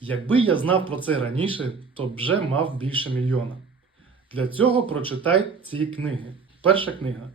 Якби я знав про це раніше, то вже мав більше мільйона. Для цього прочитай ці книги. Перша книга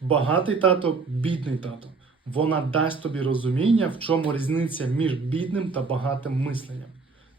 Багатий тато, бідний тато. Вона дасть тобі розуміння, в чому різниця між бідним та багатим мисленням.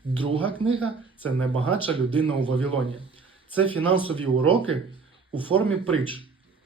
Друга книга це Небагатша людина у Вавилоні. Це фінансові уроки у формі притч.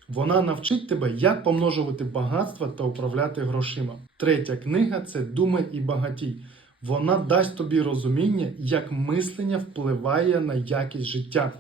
Вона навчить тебе, як помножувати багатство та управляти грошима. Третя книга це Думай і багатій. Вона дасть тобі розуміння, як мислення впливає на якість життя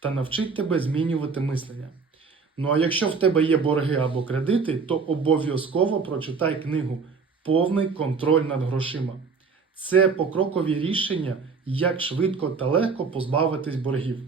та навчить тебе змінювати мислення. Ну а якщо в тебе є борги або кредити, то обов'язково прочитай книгу Повний контроль над грошима. Це покрокові рішення, як швидко та легко позбавитись боргів.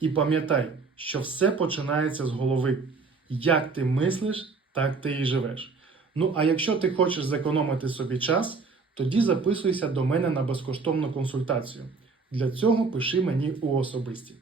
І пам'ятай, що все починається з голови. Як ти мислиш, так ти і живеш. Ну а якщо ти хочеш зекономити собі час, тоді записуйся до мене на безкоштовну консультацію. Для цього пиши мені у особисті.